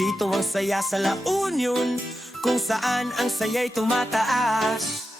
Dito ang saya sa La Union Kung saan ang saya'y tumataas.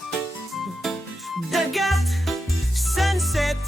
Dagat, sunset,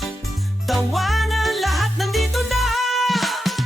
tawanan Lahat nandito na.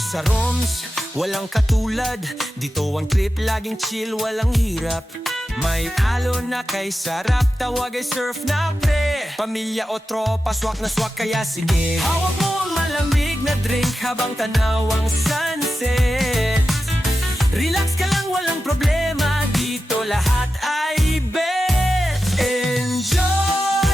Sa Roms, walang katulad. Dito ang trip, laging chill, walang hirap. May alon na kay sarap Tawag ay surf na pre. Pamilya o tropa, swak na swak kaya sige. Hawak mo ang malamig na drink Habang tanaw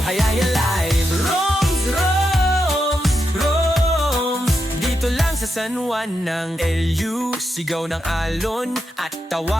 buhay ay alive. Roms, Roms, Roms. Dito lang sa San Juan ng LU Sigaw ng alon at tawa